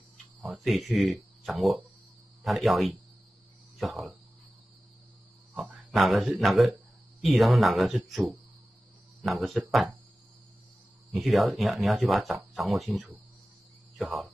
自己去掌握它的要义就好了。好，哪个是哪个？意义当中哪个是主，哪个是伴，你去了，你要你要去把它掌掌握清楚就好了。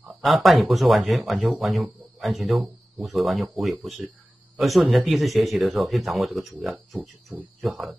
好，当然伴也不是完全完全完全完全都无所谓，完全忽略不是，而是说你在第一次学习的时候，先掌握这个主要主主就好了。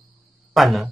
伴呢，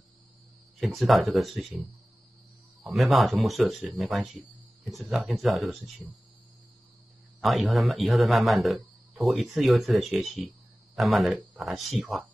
先知道这个事情，好，没办法全部设置没关系，先知道先知道这个事情，然后以后再慢以后再慢慢的通过一次又一次的学习。慢慢的把它细化，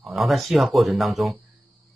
好，然后在细化过程当中，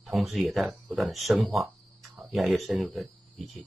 同时也在不断的深化，好，越来越深入的理解，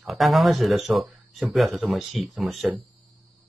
好，但刚开始的时候，先不要说这么细这么深，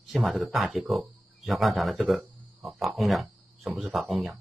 先把这个大结构，就像刚才讲的这个，啊，法供养，什么是法供养？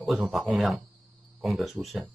为什么法供养功德殊胜？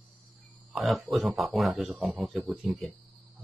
好，那为什么法供养就是红通这部经典？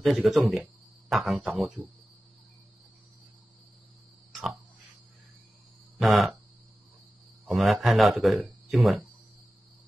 这几个重点大纲掌握住。好那我们来看到这个经文，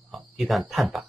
好，第三探法。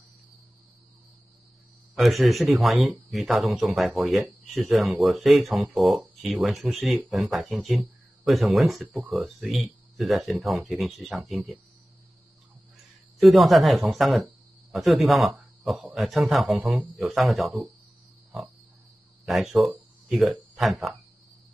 二是释地华音与大众众白佛言：世尊，我虽从佛及文殊师利闻百千经，未曾闻此不可思议自在神通决定实相经典。这个地方赞叹有从三个啊，这个地方啊，呃称叹宏通有三个角度，来说，第一个探法，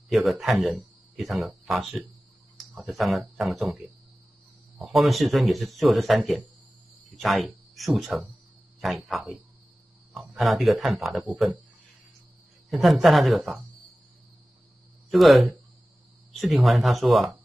第二个探人，第三个发誓。好，这三个三个重点，后面世尊也是就这三点，就加以速成，加以发挥。好，看到这个探法的部分，先看赞叹这个法。这个释提还他说啊，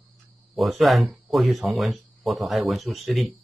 我虽然过去从文佛陀还有文殊师利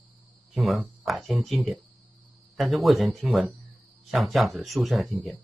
听闻百千经典，但是未曾听闻像这样子的殊胜的经典。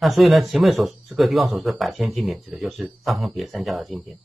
那所以呢，前面所这个地方所说的百千经典，指的就是藏通别三教的经典。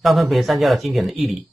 藏传别三家的经典的义理，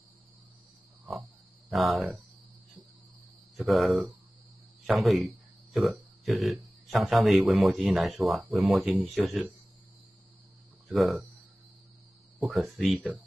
好，那这个相对于这个就是相相对于维摩诘经来说啊，维摩诘经就是这个不可思议的，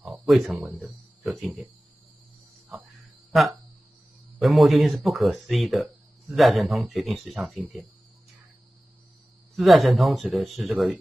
好未曾闻的这个经典，好，那维摩诘经是不可思议的自在神通决定实相经典，自在神通指的是这个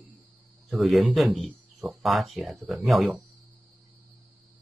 这个圆顿理所发起来这个妙用。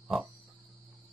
好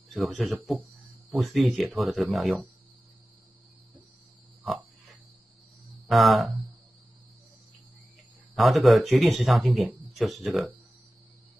这个就是不不思议解脱的这个妙用？好，那然后这个决定实相经典就是这个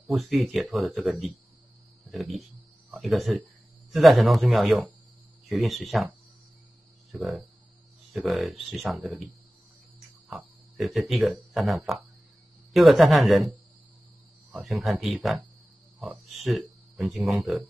不思议解脱的这个理，这个理体啊，一个是自在神通是妙用，决定实相这个这个实相这个理。这这第一个赞叹法，第二个赞叹人。好，先看第一段，好是文经功德。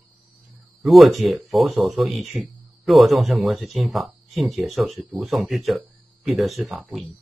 如果解佛所说意趣，若众生闻是经法，信解受持读诵之者，必得是法不疑。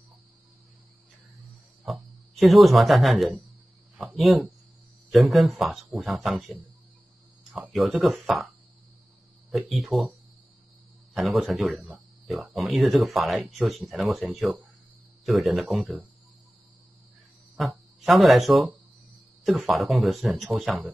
好，先说为什么要赞叹人？好，因为人跟法是互相彰显的。好，有这个法的依托，才能够成就人嘛，对吧？我们依着这个法来修行，才能够成就这个人的功德。那相对来说，这个法的功德是很抽象的。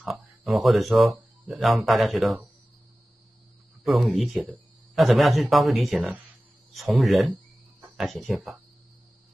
好那么或者说让大家觉得不容易理解的，那怎么样去帮助理解呢？从人来显现法，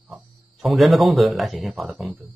好，从人的功德来显现法的功德。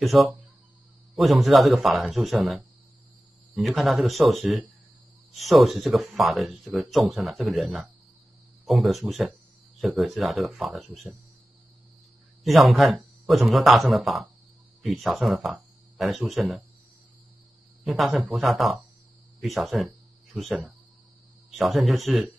就说为什么知道这个法的很殊胜呢？你就看到这个受持受持这个法的这个众生啊，这个人呐，功德殊胜，这个知道这个法的殊胜。就像我们看，为什么说大圣的法比小圣的法来的殊胜呢？因为大圣菩萨道比小圣殊胜啊，小圣就是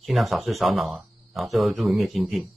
尽量少事少恼啊，然后最后入灭尽定，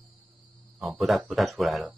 啊，不再不再出来了。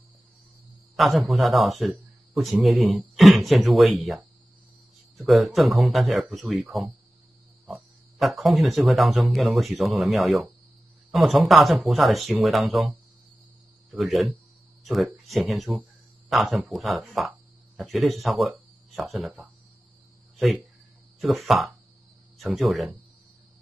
大圣菩萨道是不起灭定，现诸威仪啊，这个正空，但是而不注于空，啊，在空性的智慧当中又能够起种种的妙用。那么从大圣菩萨的行为当中，这个人就会显现出大圣菩萨的法，那绝对是超过小圣的法。所以这个法成就人。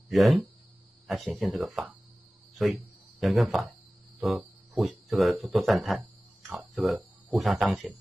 人来显现这个法，所以人跟法都互这个都都赞叹，好，这个互相彰显。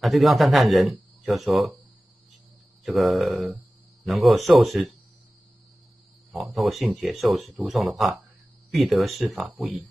那这个地方赞叹人，就是说这个能够受持，好，通过信解受持读诵的话，必得是法不疑。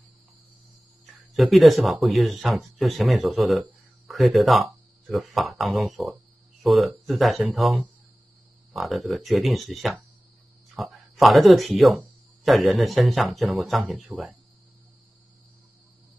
所以必得是法不疑，就是像就前面所说的，可以得到这个法当中所说的自在神通。法的这个决定实相，好，法的这个体用在人的身上就能够彰显出来，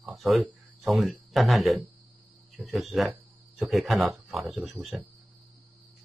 好，所以从赞叹人，就就是在就可以看到法的这个殊胜，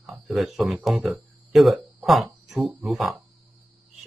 好，这个说明功德。第二个，况出如法，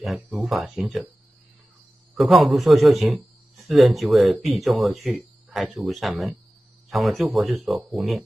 呃，如法行者，何况如说修行，世人即为避众恶趣，开出善门，常为诸佛之所护念。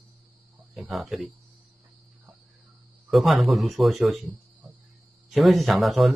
先看到这里。何况能够如说修行？前面是讲到说，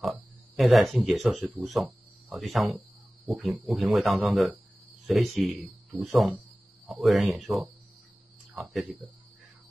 啊，内在性解受持读诵，啊，就像五品五品位当中的随喜读诵，啊，为人演说，好这几个。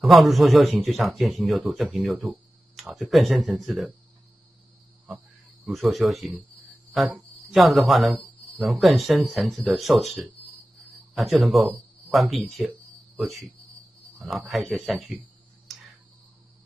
何况如说修行，就像见行六度、正行六度，啊，这更深层次的，如说修行，那这样子的话呢，能更深层次的受持，那就能够关闭一切恶趣，然后开一些善趣。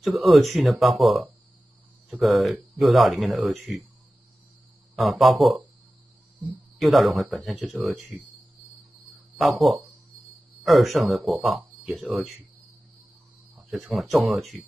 这个恶趣呢，包括这个六道里面的恶趣，啊，包括六道轮回本身就是恶趣，包括二圣的果报也是恶趣，啊，这称为众恶趣，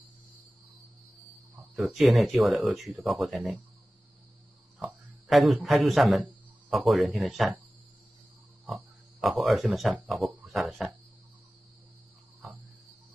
这个界内界外的恶趣都包括在内，开出开出善门，包括人天的善，好，包括二圣的善，包括菩萨的善，好，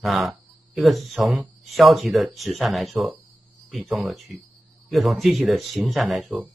那这个是从。消极的止善来说，必众恶趣；又从积极的行善来说，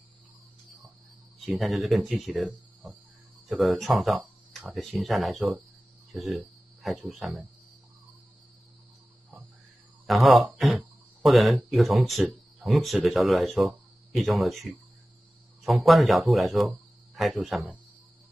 行善就是更积极的，这个创造啊，这行善来说就是开出善门。好，然后或者呢，一个从止从止的角度来说，必中而去；从观的角度来说，开出善门。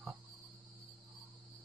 好，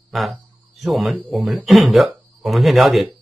那其实我们我们 了我们先了解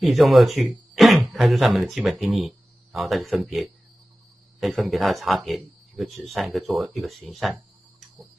必众恶趣。开出善门的基本定义，然后再去分别，再去分别它的差别，一个止善，一个做，一个行善，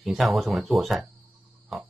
行善或称为做善，好，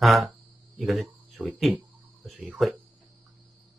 那一个是属于定，一个属于慧，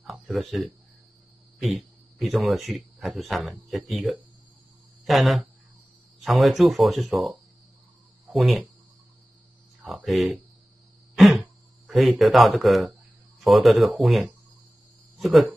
好，这个是必必中恶趣，开出善门，这第一个。再来呢，常为诸佛之所护念，好，可以 可以得到这个佛的这个护念，这个。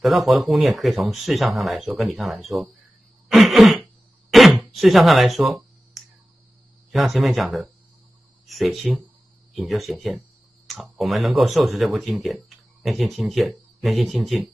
得到佛的护念，可以从事相上来说，跟理上来说。事相上来说，就像前面讲的，水清影就显现。好，我们能够受持这部经典，内心清净，内心清净，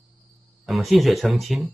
那么心水澄清，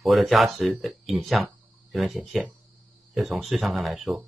佛的加持的影像就能显现。这从事相上来说，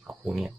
好护念。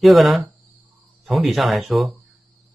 第二个呢，从理上来说，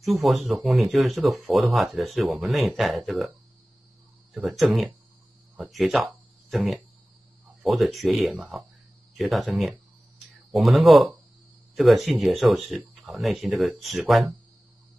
诸佛是所护念，就是这个佛的话，指的是我们内在的这个。这个正念和觉照正念，佛的觉也嘛，哈，觉照正念，我们能够这个信解受持，好内心这个止观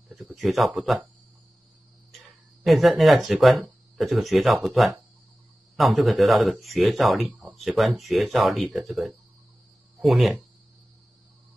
的这个觉照不断，内在内在止观的这个觉照不断，那我们就可以得到这个觉照力，啊，直观觉照力的这个护念，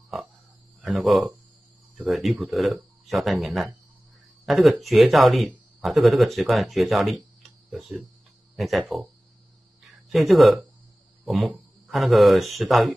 啊，而能够这个离苦得乐，消灾免难。那这个觉照力啊，这个这个直观的觉照力。就是内在佛，所以这个我们看那个十大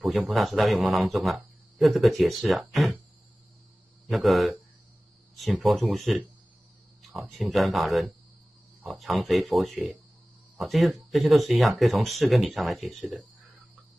普贤菩萨十大愿望当中啊，就这个解释啊，那个请佛注释，好，请转法轮，好，常随佛学，这些这些都是一样，可以从事跟理上来解释的。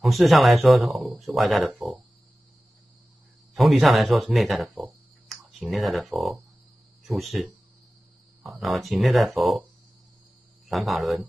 从事上来说是外在的佛，从理上来说是内在的佛，请内在的佛注释，好，然后请内在佛。转法轮，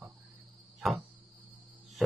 好，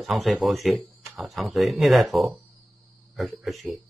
常随佛学，啊，常随内在佛而而学。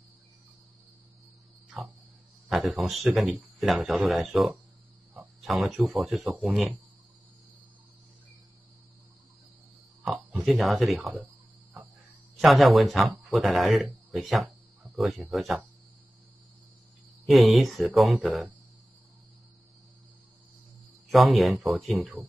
好，那就从事跟理这两个角度来说，好，常为诸佛之所护念。好，我们先讲到这里好了。好，上下文长，复待来日回向。各位请合掌，愿以此功德庄严佛净土。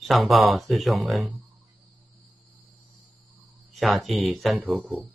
上报四重恩，下济三途苦。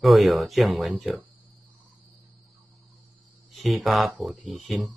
若有见闻者，悉发菩提心，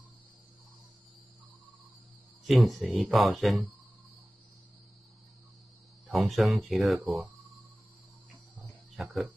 尽此一报身，同生极乐国。下课。